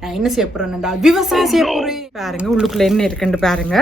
நான் என்ன செய்ய போறேன் என்றால் விவசாயம் செய்ய போறேன். பாருங்க உள்ளுக்குள்ள என்ன இருக்குன்னு பாருங்க.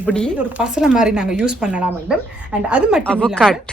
இப்படி ஒரு பசலை மாதிரி நாங்க யூஸ் பண்ணலாம் வேண்டும் அண்ட் அது மட்டும் அவகாட்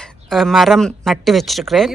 மரம் நட்டு வச்சிருக்கிறேன்.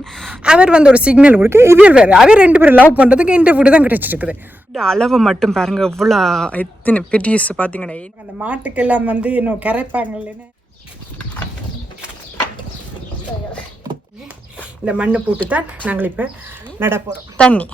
அவர் வந்து ஒரு சிக்னல் கொடுக்கு இவர் வேறு. அவர் ரெண்டு பேரும் லவ் பண்ணுறதுக்கு இந்த வீடு தான் கிடைச்சிருக்குது. அளவை மட்டும் பாருங்க எவ்வளோ எத்தனை பெரிய பார்த்தீங்கன்னா அந்த மாட்டுக்கெல்லாம் வந்து இன்னும் கரைப்பாங்கல்லன்னு இந்த மண்ணை போட்டு தான் நாங்கள் இப்போ நட போகிறோம் தண்ணி.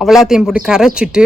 அவ்வளோத்தையும் போட்டு கரைச்சிட்டு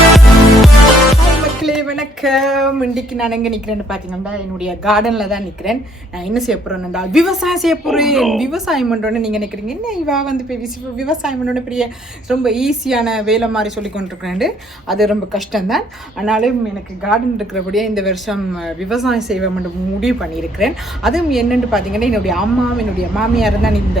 வணக்கம் இன்றைக்கு நான் எங்கே நிற்கிறேன்னு பார்த்தீங்கன்னா என்னுடைய கார்டனில் தான் நிற்கிறேன் நான் என்ன செய்ய போகிறேன் என்றால் விவசாயம் செய்ய போகிறேன் விவசாயம் பண்ணுறோன்னு நீங்கள் நினைக்கிறீங்க? என்ன இவா வந்து இப்போ விசி- விவசாயம் பண்ணோன்னு பெரிய ரொம்ப ஈஸியான வேலை மாதிரி சொல்லி கொண்டிருக்கிறேன் அது ரொம்ப கஷ்டம்தான். ஆனாலும் எனக்கு கார்டன் இருக்கிறபடியே இந்த வருஷம் விவசாயம் செய்வேன் முடிவு பண்ணியிருக்கிறேன். அதுவும் என்னென்னு பார்த்தீங்கன்னா என்னுடைய அம்மா என்னுடைய மாமியார் தான் இந்த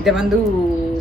இதை வந்து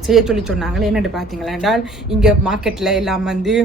செய்ய சொல்லி சொன்னாங்க என்னென்னு பார்த்தீங்களா என்றால் இங்கே மார்க்கெட்டில் எல்லாம் வந்து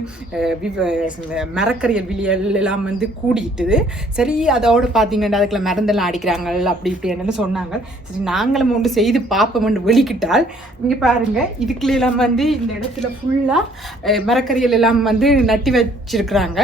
மரக்கறியல் விலியல் எல்லாம் வந்து ஆகிட்டுது சரி அதோடு பார்த்தீங்கன்னா அதுக்குள்ள மருந்தெல்லாம் அடிக்கிறாங்க அப்படி இப்படின்னு சொன்னாங்க. சரி நாங்களும் ஒன்று செய்து பார்ப்போம்னு வெளிக்கிட்டால் இங்கே பாருங்கள் இதுக்குள்ள எல்லாம் வந்து இந்த இடத்துல ஃபுல்லாக மரக்கறிகள் எல்லாம் வந்து நட்டி வச்சிருக்கிறாங்க.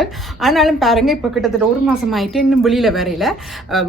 ஆனாலும் பாருங்கள் இப்போ கிட்டத்தட்ட ஒரு மாதம் ஆகிட்டு இன்னும் வெளியில் வரையில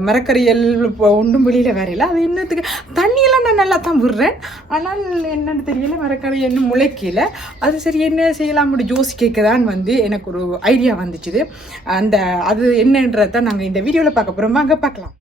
மரக்கறிகள் இப்போ ஒன்றும் வெளியில் வரையில. அது என்னத்துக்கு தண்ணியெல்லாம் நான் நல்லா தான் விடுறேன். ஆனால் என்னென்னு தெரியல மரக்கறி இன்னும் முளைக்கல. அது சரி என்ன செய்யலாம் அப்படி ஜோசி கேட்க தான் வந்து எனக்கு ஒரு ஐடியா வந்துச்சுது. அந்த அது என்னன்றதை நாங்கள் இந்த வீடியோவில் பார்க்க போகிறோம் வாங்க பார்க்கலாம்.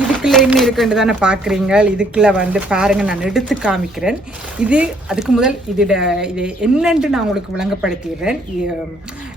இதுக்குள்ள என்ன இருக்குன்னு தானே பார்க்குறீங்க. இதுக்குள்ள வந்து பாருங்க நான் எடுத்து காமிக்கிறேன். இது அதுக்கு முதல் இதோட இது என்னென்று நான் உங்களுக்கு விளங்கப்படுத்திடுறேன்.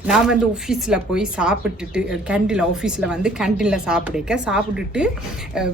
நான் வந்து ஆஃபீஸில் போய் சாப்பிட்டுட்டு கேண்டீனில் ஆஃபீஸில் வந்து கேண்டீனில் சாப்பிடுக்க சாப்பிட்டுட்டு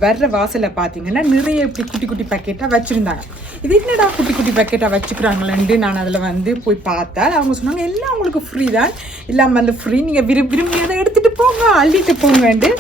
வர்ற வாசலில் பார்த்தீங்கன்னா நிறைய இப்படி குட்டி குட்டி பேக்கெட்டாக வச்சுருந்தாங்க. இது என்னடா குட்டி குட்டி பேக்கெட்டாக வச்சுக்கிறாங்களேன்ட்டு நான் அதில் வந்து போய் பார்த்தா அவங்க சொன்னாங்க எல்லாம் உங்களுக்கு ஃப்ரீ தான். இல்லாமல் வந்து ஃப்ரீ நீங்கள் விரும்பி விரும்பி அதை எடுத்துகிட்டு போங்க அள்ளிட்டு போங்கன்ட்டு.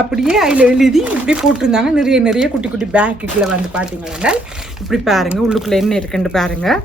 அப்படியே அதில் எழுதி இப்படி போட்டிருந்தாங்க. நிறைய நிறைய குட்டி குட்டி பேக்குக்குள்ளே வந்து பார்த்தீங்கன்னா இப்படி பாருங்கள் உள்ளுக்குள்ளே என்ன இருக்குன்னு பாருங்கள்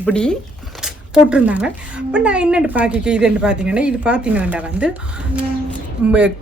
இப்படி போட்டிருந்தாங்க. இப்போ நான் என்னென்னு பார்க்க இதுன்னு பார்த்தீங்கன்னா இது பார்த்தீங்கன்னா வந்து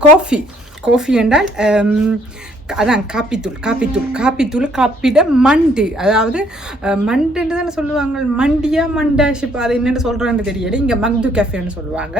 காஃபி காஃபி என்றால் அதான் காப்பித்தூள் காப்பித்தூள் காப்பித்தூள் காப்பிட மண்டு. அதாவது மண்டுன்னு தானே சொல்லுவாங்க. மண்டியா மண்டா ஷிப் அது என்னென்னு சொல்கிறான்னு தெரியல. இங்கே மங்து கேஃபேன்னு சொல்லுவாங்க.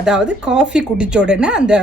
அதாவது காஃபி குடிச்ச உடனே அந்த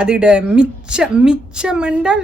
அதோட மிச்ச மிச்சம் என்றால்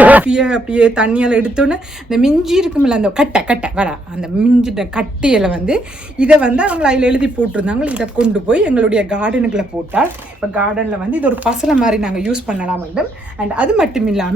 காஃபியை அப்படியே தண்ணியால் எடுத்தோன்னே இந்த மிஞ்சி இருக்குமில்ல அந்த கட்டை கட்டை வர அந்த மிஞ்சிட்ட கட்டையில் வந்து இதை வந்து அவங்க அதில் எழுதி போட்டிருந்தாங்க. இதை கொண்டு போய் எங்களுடைய கார்டனுக்குள்ள போட்டால் இப்போ கார்டனில் வந்து இது ஒரு பசலை மாதிரி நாங்கள் யூஸ் பண்ணலாம் வேண்டும் அண்ட் அது மட்டும் இல்லாமல்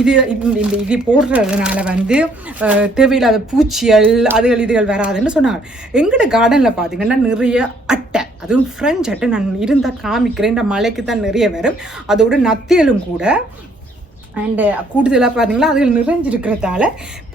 இது இந்த இது போடுறதுனால வந்து தேவையில்லாத பூச்சிகள் அதுகள் இதுகள் வராதுன்னு சொன்னாங்க. எங்களோட கார்டனில் பார்த்தீங்கன்னா நிறைய அட்டை அதுவும் ஃப்ரெஞ்ச் அட்டை நான் இருந்தால் காமிக்கிறேன். இந்த மலைக்கு தான் நிறைய வரும். அதோட நத்தியலும் கூட அண்டு uh, கூடுதலாக பார்த்தீங்களா அதில் நிறைஞ்சிருக்கிறதால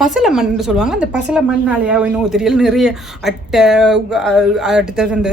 பசலை மண்ணுன்னு சொல்லுவாங்க. அந்த பசலை மண்ணாலேயா இன்னும் தெரியல. நிறைய அட்டை அடுத்தது அந்த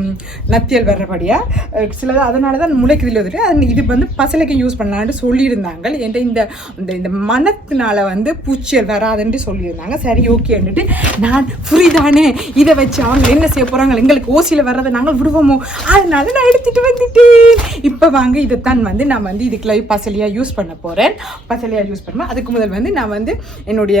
நத்தியல் வர்றபடியாக சிலது அதனால தான் முளைக்குதில் வந்துட்டு அது இது வந்து பசலைக்கு யூஸ் பண்ணலான்ட்டு சொல்லியிருந்தாங்க. என்கிட்ட இந்த இந்த இந்த மனத்தினால வந்து பூச்சியல் வராதுன்ட்டு சொல்லியிருந்தாங்க. சரி ஓகேன்னுட்டு நான் புரிதானே? இதை வச்சு அவங்க என்ன செய்ய போகிறாங்க எங்களுக்கு ஓசியில் வர்றதை நாங்கள் விடுவோமோ? அதனால நான் எடுத்துகிட்டு வந்துட்டேன். இப்போ வாங்க இதைத்தான் வந்து நான் வந்து இதுக்குள்ள பசலியாக யூஸ் பண்ண போகிறேன் பசலியாக யூஸ் பண்ணுவேன் அதுக்கு முதல் வந்து நான் வந்து என்னுடைய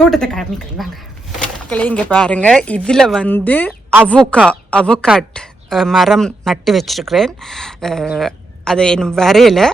தோட்டத்தை காமிக்கிறேன். வாங்க. மக்களே இங்கே பாருங்க. இதில் வந்து அவோக்கா அவோக்காட் மரம் நட்டு வச்சுருக்கிறேன். அதை அது என்ன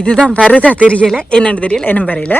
இதுதான் வருதா தெரியலை. என்னென்னு தெரியல என்ன வரையில.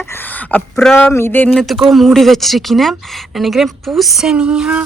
அப்புறம் இது என்னத்துக்கோ மூடி வச்சுருக்கினேன். நினைக்கிறேன் பூசணியாக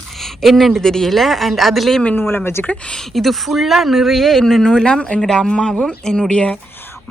என்னென்னு தெரியல. அண்ட் அதுலேயும் என் நூலம் வச்சுக்கிறேன் இது ஃபுல்லாக நிறைய என்ன நூலம் எங்களோட அம்மாவும் என்னுடைய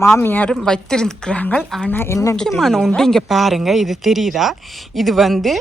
மாமியாரும் வைத்திருக்கிறாங்க. ஆனால் என்ன முக்கியமான ஒன்று இங்கே பாருங்க. இது தெரியுதா? இது வந்து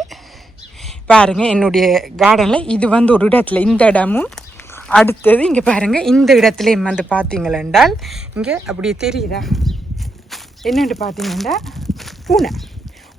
பாருங்க என்னுடைய கார்டனில் இது வந்து ஒரு இடத்துல இந்த இடமும் அடுத்தது இங்கே பாருங்க இந்த இடத்துலையும் வந்து பார்த்தீங்களென்றால் இங்கே அப்படியே தெரியுதா? என்னென்னு பார்த்தீங்கன்னா பூனை.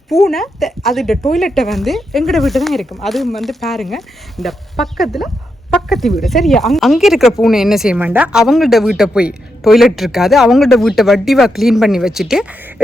பூனை அதோட டொய்லெட்டை வந்து எங்களோட வீட்டு தான் இருக்கும். அதுவும் வந்து பாருங்க இந்த பக்கத்தில் பக்கத்து வீடு. சரியா அங் அங்கே இருக்கிற பூனை என்ன செய்ய மாட்டா? அவங்கள்ட்ட வீட்டை போய் டொய்லெட் இருக்காது. அவங்கள்ட்ட வீட்டை வட்டிவா க்ளீன் பண்ணி வச்சுட்டு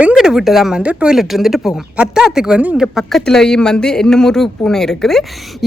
எங்கள்ட வீட்டை தான் வந்து டொய்லெட் இருந்துட்டு போகும். பத்தாத்துக்கு வந்து இங்கே பக்கத்துலேயும் வந்து என்னமொரு ஒரு பூனை இருக்குது.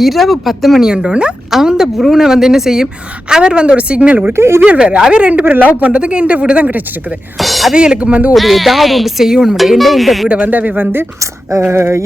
இரவு பத்து மணி ஒன்றோன்னா அந்த பூனை வந்து என்ன செய்யும்? அவர் வந்து ஒரு சிக்னல் கொடுக்கு. இவர் வேறு. அவர் ரெண்டு பேரும் லவ் பண்ணுறதுக்கு இந்த வீடு தான் கிடச்சிருக்குது. அவைகளுக்கு வந்து ஒரு ஏதாவது ஒன்று செய்யணும் என்ன இந்த வீடை வந்து அவை வந்து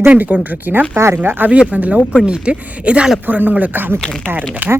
இதாண்டி கொண்டிருக்கீங்கன்னா பாருங்கள் அவையை வந்து லவ் பண்ணிட்டு எதால புறன்னு உங்களுக்கு காமிக்கிறேன் பாருங்க.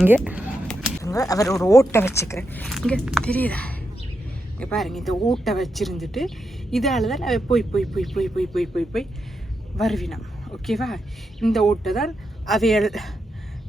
இங்கே. அவர் ஒரு ஓட்டை வச்சுக்கிறேன். இங்கே தெரியுதா? இங்கே பாருங்க இந்த ஓட்டை வச்சுருந்துட்டு இதால் தான் அவ போய் போய் போய் போய் போய் போய் போய் போய் வருவினான். ஓகேவா இந்த ஓட்டை தான் அவையல்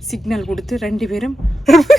சிக்னல் கொடுத்து ரெண்டு பேரும்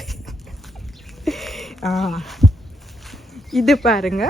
இது பாருங்க.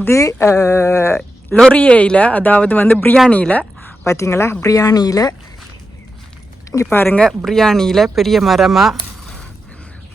இது லொரியையில் அதாவது வந்து பிரியாணியில் பார்த்தீங்களா பிரியாணியில் இங்கே பாருங்கள் பிரியாணியில் பெரிய மரமாக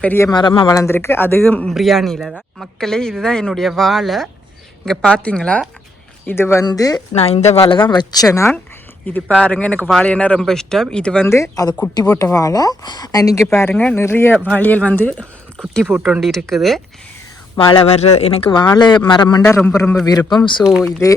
பெரிய மரமாக வளர்ந்துருக்கு. அதுவும் பிரியாணியில் தான். மக்களே இதுதான் என்னுடைய வாழை. இங்கே பார்த்தீங்களா இது வந்து நான் இந்த வாழை தான் வச்சேன் நான். இது பாருங்கள் எனக்கு வாழையனா ரொம்ப இஷ்டம். இது வந்து அது குட்டி போட்ட வாழை. அன்றைக்கி பாருங்கள் நிறைய வாழையல் வந்து குட்டி போட்டோண்டி இருக்குது. வாழை வர்ற எனக்கு வாழை மரமண்டா ரொம்ப ரொம்ப விருப்பம். ஸோ இது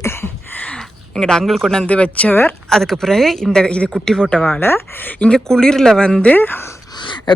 எங்களோட அங்கிள் கொண்டு வந்து வச்சவர். அதுக்கு பிறகு இந்த இது குட்டி போட்ட வாழை. இங்கே குளிரில் வந்து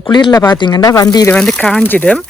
குளிரில் பார்த்தீங்கன்னா வந்து இது வந்து காஞ்சிடும்.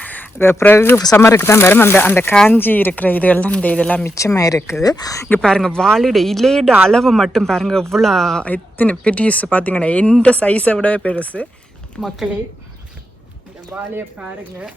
பிறகு சம்மருக்கு தான் வரும். அந்த அந்த காஞ்சி இருக்கிற இதெல்லாம் இந்த இதெல்லாம் மிச்சமாக இருக்குது. இங்கே பாருங்கள் வாழையோட இலையோட அளவை மட்டும் பாருங்கள் எவ்வளோ எத்தனை பெருசு பார்த்தீங்கன்னா எந்த சைஸை விட பெருசு. மக்களே இந்த வாழையை பாருங்கள்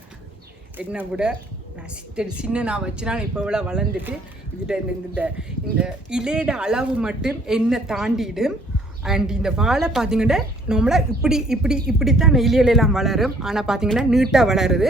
என்ன விட நான் சித்த சின்ன நான் வச்சுனா இப்போ இவ்வளோ வளர்ந்துட்டு இதுட இந்த இந்த இந்த இலையோட அளவு மட்டும் என்ன தாண்டிடும். அண்ட் இந்த வாழை பார்த்தீங்கன்னா நார்மலாக இப்படி இப்படி இப்படி தான் இலையிலெல்லாம் வளரும். ஆனால் பார்த்தீங்கன்னா நீட்டாக வளருது.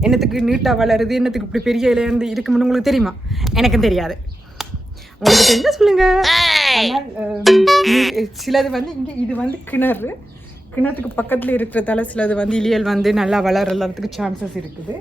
என்னத்துக்கு நீட்டாக வளருது? என்னத்துக்கு இப்படி பெரிய இலையிலேருந்து இருக்கும்னு உங்களுக்கு தெரியுமா? எனக்கும் தெரியாது. உங்களுக்கு தெரிஞ்சா சொல்லுங்க. ஆனால் அஹ், நீ- சிலது வந்து இங்கே இது வந்து கிணறு. கிணத்துக்கு பக்கத்தில் இருக்கிறதால சிலது வந்து இலியல் வந்து நல்லா வளரறதுக்கு சான்சஸ் இருக்குது.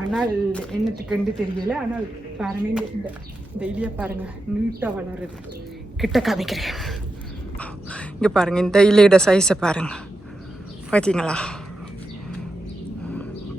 ஆனால் என்னத்துக்கு தெரியல ஆனால் பாருங்க இந்த இந்த இலியை பாருங்க நீட்டாக வளருது. கிட்ட காமிக்கிறேன். இங்கே பாருங்க இந்த இலையோட சைஸை பாருங்க. பார்த்தீங்களா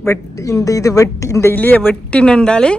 வெட் இந்த இது வெட்டி இந்த இலையை வெட்டினண்டாலே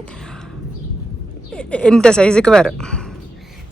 எந்த சைஸுக்கு வரும்.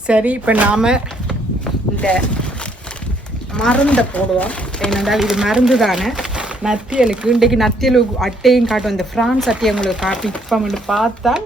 சரி இப்போ நாம் இந்த மருந்தை போடுவோம். ஏனென்றால் இது மருந்து தானே நத்தியலுக்கு இன்றைக்கு நத்தியலுக்கு அட்டையும் காட்டும். இந்த ஃப்ரான்ஸ் அட்டையை உங்களுக்கு காட்டி இப்போ மட்டும் பார்த்தால்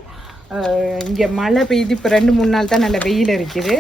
இங்கே மழை பெய்யுது இப்போ ரெண்டு மூணு நாள் தான் நல்ல வெயில் இருக்குது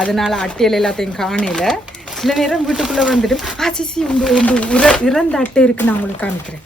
அதனால் அட்டையில் எல்லாத்தையும் காணையில் சில நேரம் வீட்டுக்குள்ளே வந்துட்டு ஆ சிசி உண்டு உண்டு உர இறந்த அட்டை இருக்கு நான் உங்களுக்கு காமிக்கிறேன்.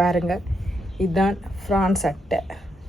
பாருங்கள் இதுதான் ஃப்ரான்ஸ் அட்டை.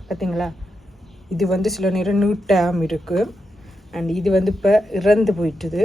பார்த்தீங்களா இது வந்து சில நேரம் நீட்டாம் இருக்குது அண்ட் இது வந்து இப்போ இறந்து போயிட்டுது.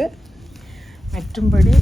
மற்றும்படி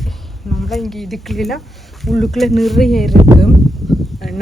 நம்மளாம் இங்கே இதுக்குலாம் உள்ளுக்குள்ளே நிறைய இருக்கும்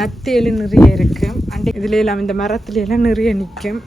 நத்தேலு நிறைய இருக்கும் அண்ட் இதுல எல்லாம் இந்த மரத்துல எல்லாம் நிறைய நிற்கும்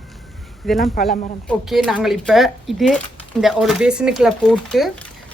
இதெல்லாம் பல மரம். ஓகே நாங்கள் இப்போ இது இந்த ஒரு பேசனுக்குள்ள போட்டு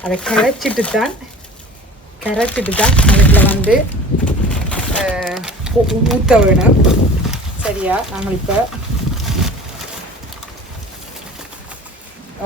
அதை கரைச்சிட்டு தான் கரைச்சிட்டு தான் அதுக்குள்ள வந்து ஊற்ற ஊத்த வேணும். சரியா? நாங்கள் இப்போ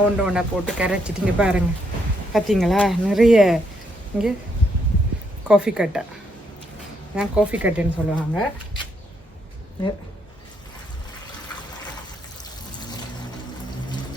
ஒன்று ஒன்றா போட்டு கரைச்சிட்டிங்க பாருங்க. பார்த்தீங்களா நிறைய இங்கே காஃபி கட்டை நான் காஃபி கட்டைன்னு சொல்லுவாங்க.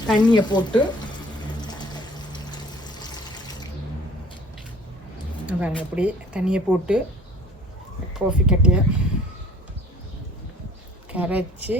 தண்ணியை போட்டு. பாருங்க இப்படி தண்ணியை போட்டு காஃபி கட்டையை கரைச்சி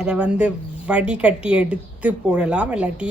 அதை வந்து வடிகட்டி எடுத்து போடலாம். இல்லாட்டி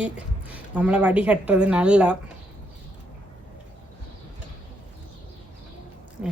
நம்மளை வடிகட்டுறது நல்லா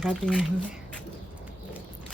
பார்த்தீங்க.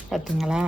பார்த்தீங்களா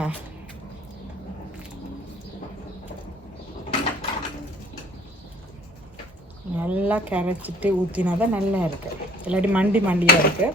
நல்லா கரைச்சிட்டு ஊற்றினா தான் நல்லா இருக்கு. இல்லாட்டி மண்டி மண்டியாக இருக்கு.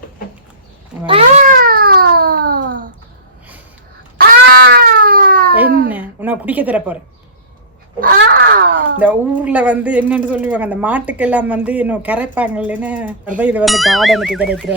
என்ன? உன்னை குடிக்க தர போகிறேன் இந்த ஊர்ல வந்து என்னன்னு சொல்லுவாங்க அந்த மாட்டுக்கெல்லாம் வந்து என்ன கரைப்பாங்கல்லன்னு அதான் இது வந்து கார்டனுக்கு கரைக்கிற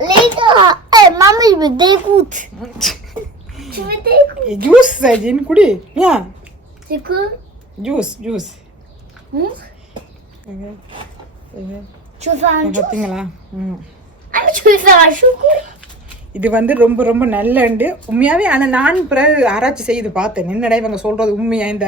later, eh, hey, mama will be very good. she will be good. Eh, juice eh, sajin kudi. Yeah. Siku. Juice, juice. Hmm. Okay. Okay. Chufan juice. பாத்தீங்களா আমি চুইফা শুকুর இது வந்து ரொம்ப ரொம்ப நல்ல நல்லண்டு உண்மையாகவே ஆனால் நான் பிறகு ஆராய்ச்சி செய்து பார்த்தேன் என்னடா இவங்க சொல்கிறது உண்மையாக இந்த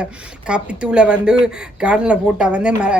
காப்பித்தூளை வந்து கார்டனில் போட்டால் வந்து மர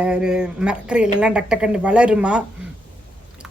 மரக்கரையிலெல்லாம் டக்கு வளருமா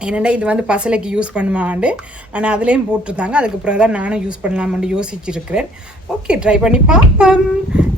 என்னடா இது வந்து பசலைக்கு யூஸ் பண்ணுமாண்டு. ஆனால் அதுலேயும் போட்டிருந்தாங்க. அதுக்கு தான் நானும் யூஸ் பண்ணலாமான்னு யோசிச்சிருக்கிறேன். ஓகே ட்ரை பண்ணி பார்ப்போம்.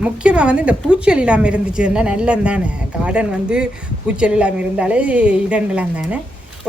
முக்கியமாக வந்து இந்த பூச்செல் இல்லாமல் இருந்துச்சுன்னா நல்லது தானே? கார்டன் வந்து பூச்செல் இல்லாமல் இருந்தாலே இதண்டலாம் தானே?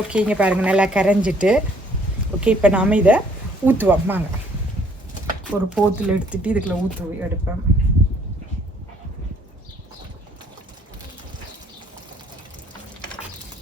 ஓகே இங்கே பாருங்கள் நல்லா கரைஞ்சிட்டு. ஓகே இப்போ நாம் இதை ஊற்றுவோம் வாங்க. ஒரு போத்தில் எடுத்துகிட்டு இதுக்குள்ளே ஊற்று எடுப்பேன்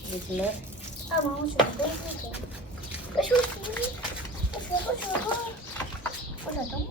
இதுக்குள்ளே Ama o şurada bekleyeceğim. Koş koş koş. Koş koş koş. O da tamam.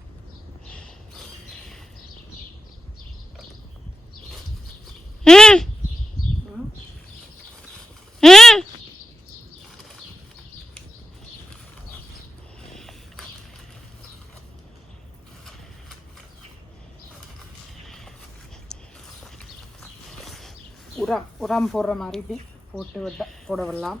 உரம் உரம் போடுற மாதிரி இப்படி போட்டு விட போட விடலாம்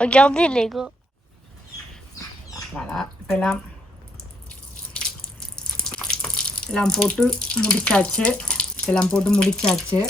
Regardez Lego. voilà இப்போ எல்லாம் எல்லாம் போட்டு முடிச்சாச்சு. எல்லாம் போட்டு முடிச்சாச்சு.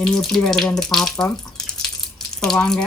இனி எப்படி வருதுன்னு பார்ப்போம் இப்போ வாங்க.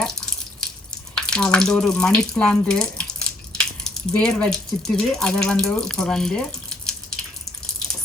நான் வந்து ஒரு மணி பிளான்ட்டு வேர் வச்சுட்டு அதை வந்து இப்போ வந்து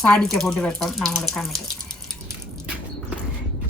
சாடிக்க போட்டு வைப்பேன் நான் உங்களுக்கு காமிக்கிறேன்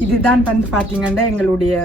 இதுதான் வந்து பார்த்தீங்கன்னா எங்களுடைய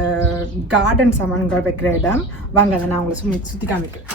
கார்டன் சாமான்கள் வைக்கிற இடம். வாங்க அதை நான் உங்களை சுற்றி சுற்றி காமிக்கிறேன்.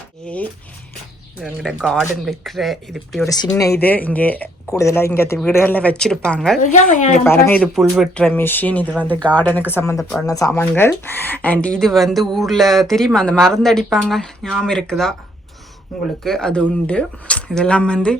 இது எங்களோட கார்டன் வைக்கிற இது இப்படி ஒரு சின்ன இது. இங்கே கூடுதலாக இங்கே வீடுகளில் வச்சுருப்பாங்க. இங்கே பாருங்க இது புல் வெட்டுற மிஷின் இது வந்து கார்டனுக்கு சம்மந்தப்பட்ட சாமான்கள். அண்ட் இது வந்து ஊரில் தெரியுமா அந்த மருந்து அடிப்பாங்க? ஞாபகம் இருக்குதா? உங்களுக்கு அது உண்டு. இதெல்லாம் வந்து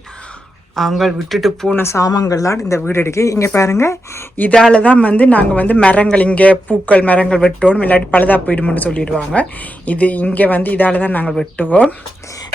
அவங்க விட்டுட்டு போன சாமான்கள் தான் இந்த வீடு இருக்கு. இங்கே பாருங்க இதால தான் வந்து நாங்கள் வந்து மரங்கள் இங்கே பூக்கள் மரங்கள் வெட்டோம் இல்லாட்டி பழுதா போயிடும்னு சொல்லிடுவாங்க. இது இங்கே வந்து இதால தான் நாங்கள் வெட்டுவோம்.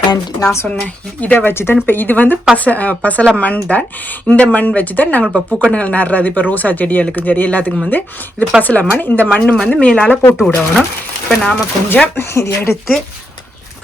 அண்ட் நான் சொன்னேன் இதை வச்சு தான் இப்போ இது வந்து பச பசலை மண் தான். இந்த மண் வச்சு தான் நாங்கள் இப்போ பூக்கண்டுகள் நடுறது. இப்போ ரோசா செடிகளுக்கும் சரி எல்லாத்துக்கும் வந்து இது பசலை மண். இந்த மண் வந்து மேலால் போட்டு விடணும். இப்போ நாம் கொஞ்சம் இது எடுத்து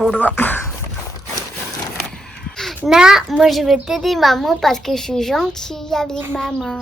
போடுவோம். Non, moi je vais t'aider maman parce que je suis gentille avec maman.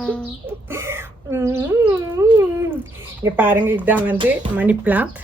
Mm-hmm. இங்கே பாருங்க இதுதான் வந்து மணி பிளான்ட்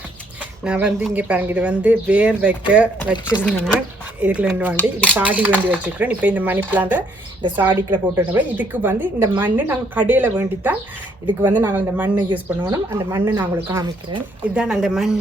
நான் வந்து இங்கே பாருங்க இது வந்து வேர் வைக்க வச்சிருந்தேன்னா இதுக்குள்ள ரெண்டு வண்டி இது சாடி வேண்டி வச்சுக்கிறேன் இப்போ இந்த மணி பிளான்ட்டை இந்த சாடிக்குள்ளே போட்டுடுவேன் இதுக்கு வந்து இந்த மண் நாங்கள் கடையில் வேண்டித்தான். இதுக்கு வந்து நாங்கள் இந்த மண்ணை யூஸ் பண்ணணும். அந்த மண்ணை நான் உங்களுக்கு காமிக்கிறேன். இதுதான் அந்த மண்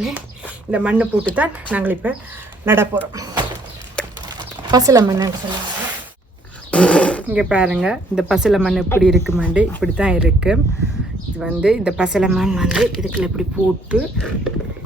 இந்த மண்ணை போட்டு தான் நாங்கள் இப்போ நட போகிறோம் பசலை மண்ணுன்னு சொல்லுவாங்க இங்கே பாருங்க இந்த பசலை மண் எப்படி இருக்குமாண்டு இப்படி தான் இருக்கு. இது வந்து இந்த பசலை மண் வந்து இதுக்குள்ள இப்படி போட்டு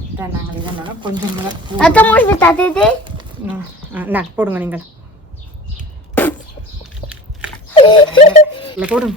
இதான் நாங்கள் இதை நல்லா கொஞ்சம் இந்தா, போடுங்க நீங்கள். இல்லை போடுங்க.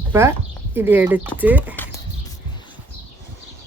இப்போ இது எடுத்து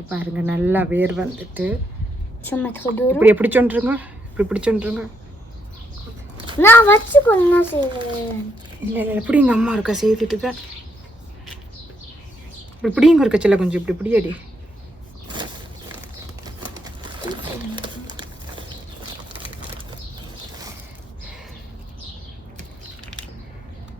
இங்கே பாருங்க நல்லா வேர் வந்துட்டு. l'eau. இப்படி எப்படி சொல்றீங்க? இப்படி இப்படி Non, vas-tu comment c'est. இல்லை இல்லை எப்படி எங்கள் அம்மா இருக்கா சேர்த்துட்டு தான். இப்படி இப்படிங்க இருக்க சில கொஞ்சம் இப்படி இப்படி அடி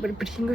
இப்படி பிடிங்க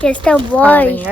Qu'est-ce que boy? பாருங்க.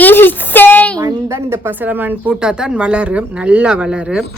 Insane! மண் தான் இந்த பசலை மண் போட்டால் தான் வளரும் நல்லா வளரும்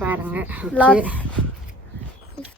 பாருங்க Lot.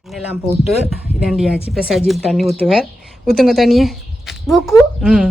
எண்ணெல்லாம் போட்டு இதண்டியாச்சு இப்போ சஜித் தண்ணி ஊற்றுவேன் ஊற்றுங்க தண்ணியை? ம்.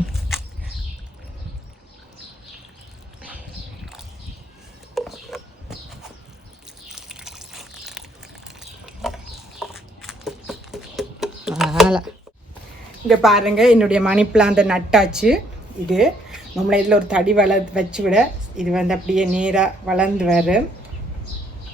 இங்கே பாருங்க என்னுடைய மணி பிளான்ட் நட்டாச்சு. இது நம்மளை இதில் ஒரு தடி வள வச்சு விட இது வந்து அப்படியே நேராக வளர்ந்து வரும்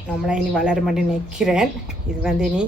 நம்மளை இனி வளர மட்டும் நிற்கிறேன் இது வந்து இனி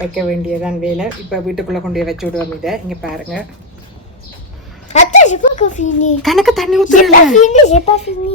வைக்க வேண்டியதான் வேலை. இப்போ வீட்டுக்குள்ளே கொண்டு போய் வச்சு விடுவோம் இதை. இங்கே பாருங்க. Attends, j'ai pas encore fini. கணக்கு தண்ணி fini.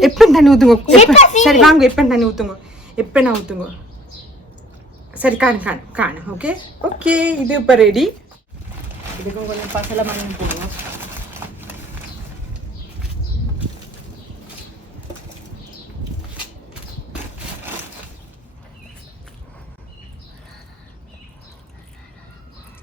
எப்போ தண்ணி ஊற்றுங்க? சரி வாங்க எப்போ தண்ணி ஊற்றுங்க எப்போ நான் ஊற்றுங்க சரி காணு காணு காணு. ஓகே ஓகே இது இப்போ ரெடி இதுக்கும் கொஞ்சம் பசலை மண்ணு போடுவோம்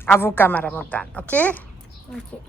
அவுக்கா மரம் தான் ஓகே Ok.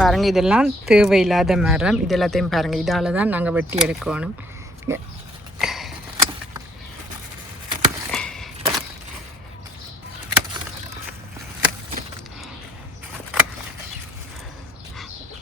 பாருங்கள் இதெல்லாம் தேவையில்லாத மரம். இது எல்லாத்தையும் பாருங்கள் இதால் தான் நாங்கள் வெட்டி எடுக்கணும்.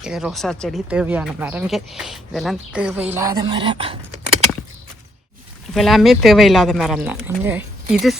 இது ரோசா செடி தேவையான மரம். இங்கே இதெல்லாம் தேவையில்லாத மரம். இதெல்லாமே தேவையில்லாத மரம் தான். இங்கே இது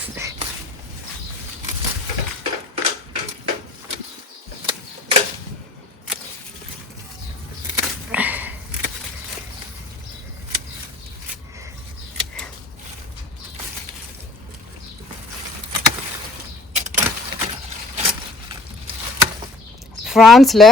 ஃப்ரான்ஸில்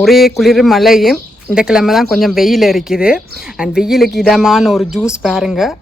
ஒரே குளிர் மழையும் இந்த கிழமை தான் கொஞ்சம் வெயில் இருக்குது அண்ட் வெயிலுக்கு இதமான ஒரு ஜூஸ் பாருங்கள்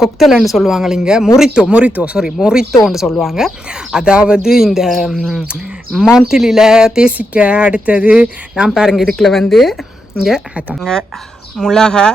கொக்தலன்னு சொல்லுவாங்க இல்லைங்க? மொரித்தோ மொரித்தோ சாரி மொரித்தோன்னு சொல்லுவாங்க. அதாவது இந்த மாண்டிலியில் தேசிக்க அடுத்தது நான் பாருங்க இதுக்குள்ள வந்து இங்கே அத்தாங்க மிளகா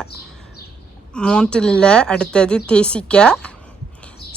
மோண்டிலில் அடுத்தது தேசிக்க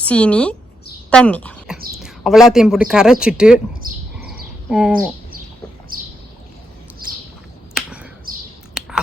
சீனி தண்ணி. அவ்வளோத்தையும் போட்டு கரைச்சிட்டு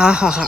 ஆஹாஹா.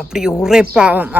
அப்படி ஒரே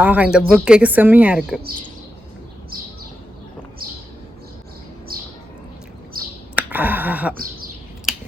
ஆஹா இந்த புக்கேக்கு செம்மையாக இருக்கு. ஆஹா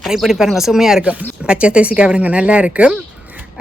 ட்ரை பண்ணி பாருங்க செம்மையாக இருக்கும் பச்சை தேசிக்காய் விடுங்க நல்லா இருக்கு.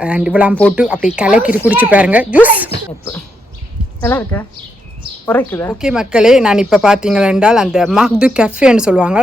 அண்ட் இவ்வளோ போட்டு அப்படி கலக்கிட்டு குடிச்சு பாருங்க. ஜூஸ் நல்லா இருக்கா? குறைக்குது? ஓகே மக்களே நான் இப்போ பார்த்தீங்கள் என்றால் அந்த மக்து கஃபேன்னு சொல்லுவாங்க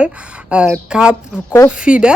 காப் கோஃபிட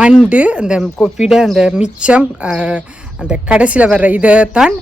மண்டு அந்த கோஃபிட அந்த மிச்சம் அந்த கடைசியில் வர்ற இதை தான்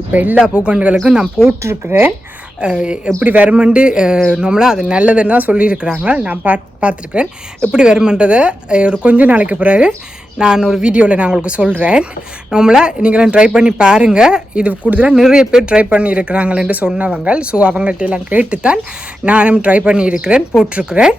இப்போ எல்லா பூக்கண்டுகளுக்கும் நான் போட்டிருக்கிறேன். எப்படி வருமெண்டு நம்மளாக அது நல்லதுன்னு தான் சொல்லியிருக்கிறாங்க. நான் பா பார்த்துருக்குறேன். எப்படி வருமென்றதை ஒரு கொஞ்ச நாளைக்கு பிறகு நான் ஒரு வீடியோவில் நான் உங்களுக்கு சொல்கிறேன் நம்மளை நீங்களும் ட்ரை பண்ணி பாருங்கள் இது கூடுதலாக நிறைய பேர் ட்ரை பண்ணியிருக்கிறாங்களேன்னு சொன்னவங்க. ஸோ அவங்கள்ட்ட எல்லாம் கேட்டு தான் நானும் ட்ரை பண்ணியிருக்கிறேன் போட்டிருக்கிறேன்.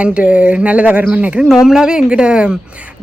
அண்டு நல்லதாக வருமென்னு நினைக்கிறேன். நார்மலாகவே எங்கிட்ட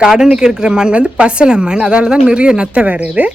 கார்டனுக்கு இருக்கிற மண் வந்து பசலை மண். அதால் தான் நிறைய நத்தை வருது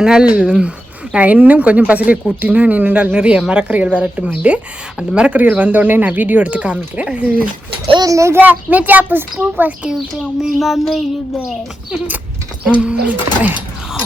ஆனால் நான் இன்னும் கொஞ்சம் பசலையை கூட்டினா நின்றால் நிறைய மரக்கறிகள் வரட்டுமெண்டு அந்த மரக்கறிகள் வந்தோடனே நான் வீடியோ எடுத்து காமிக்கிறேன்.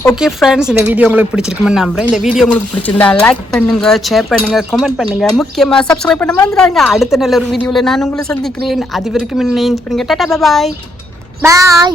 ஓகே ஃப்ரெண்ட்ஸ் இந்த வீடியோ உங்களுக்கு பிடிச்சிருக்குமென்னு நம்புறேன். இந்த வீடியோ உங்களுக்கு பிடிச்சிருந்தா லைக் பண்ணுங்க ஷேர் பண்ணுங்க கமெண்ட் பண்ணுங்க. முக்கியமாக சப்ஸ்கிரைப் பண்ண மறந்துடாங்க அடுத்த நல்ல ஒரு வீடியோவில் நான் உங்களை சந்திக்கிறேன். அது வரைக்கும் என்ன பண்ணுங்க. டாடா பாய்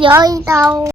yo, ciao.